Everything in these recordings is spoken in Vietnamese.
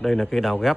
đây là cây đào ghép.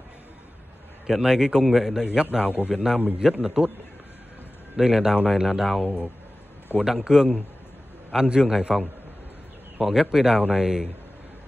Hiện nay cái công nghệ đậy ghép đào của Việt Nam mình rất là tốt. Đây là đào này là đào của Đặng Cương An Dương Hải Phòng. Họ ghép cây đào này.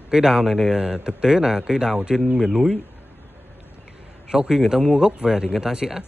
Cây đào này, này thực tế là cây đào trên miền núi. Sau khi người ta mua gốc về thì người ta sẽ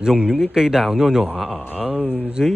dùng những cái cây đào nho nhỏ ở dưới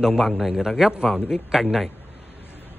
đồng bằng này người ta ghép vào những cái cành này.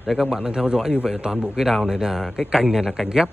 Đây các bạn đang theo dõi như vậy toàn bộ cây đào này là cái cành này là cành ghép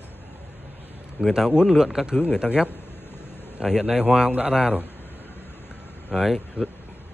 người ta uốn lượn các thứ người ta ghép. À, hiện nay hoa cũng đã ra rồi. Đấy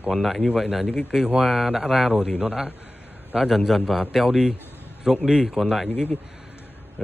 còn lại như vậy là những cái cây hoa đã ra rồi thì nó đã đã dần dần và teo đi rụng đi. Còn lại những cái, cái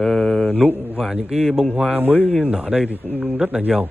uh, nụ và những cái bông hoa mới nở đây thì cũng rất là nhiều.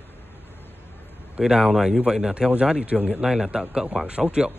Cây đào này như vậy là theo giá thị trường hiện nay là tạ cỡ khoảng 6 triệu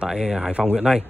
tại Hải Phòng hiện nay.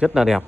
Rất là đẹp.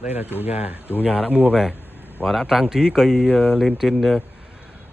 Đây là chủ nhà. Chủ nhà đã mua về và đã trang trí cây ờ, lên trên ờ,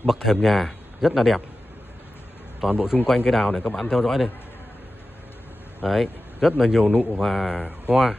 bậc thềm nhà. Rất là đẹp. Toàn bộ xung quanh cây đào này các bạn theo dõi đây. Đấy, rất là nhiều nụ và hoa.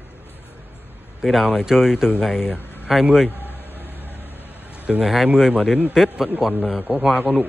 Cây đào này chơi từ ngày 20 từ ngày 20 mà đến Tết vẫn còn ờ, có hoa, có nụ.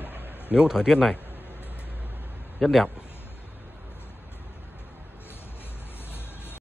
Nếu thời tiết này, rất đẹp.